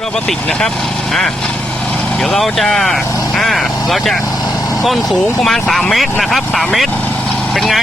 โรบอติกนะครับ อ่า เดี๋ยวเราจะ อ่า เราจะต้นสูงประมาณ 3 เมตรนะครับ 3 เมตร เป็นไง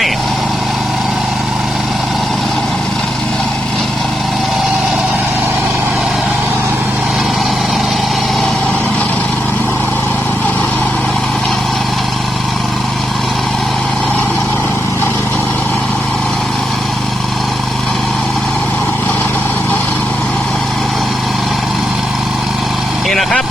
นี่นะครับ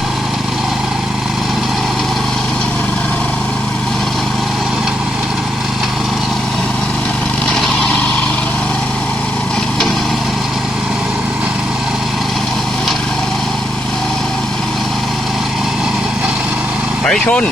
ไปชน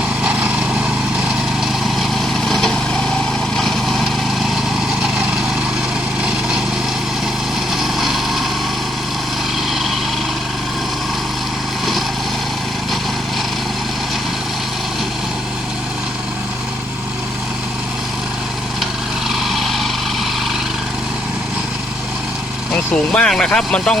มันสูงมากนะครับ มันต้อง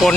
คน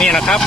นี่นะครับ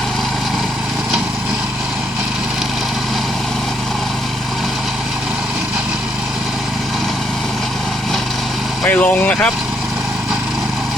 ไม่ลงนะครับ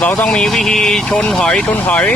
เราต้องมีวิธีชนหอยชนหอย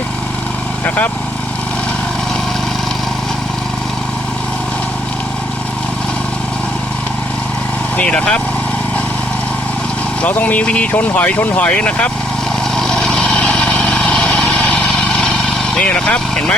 นะครับ นี่นะครับ เราต้องมีวิธีชนหอยชนหอยนะครับ นี่นะครับ เห็นไหม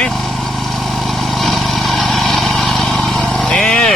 นี่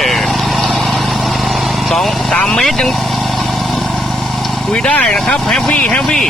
สองสามเมตรยังคุยได้นะครับแฮปปี้แฮปปี้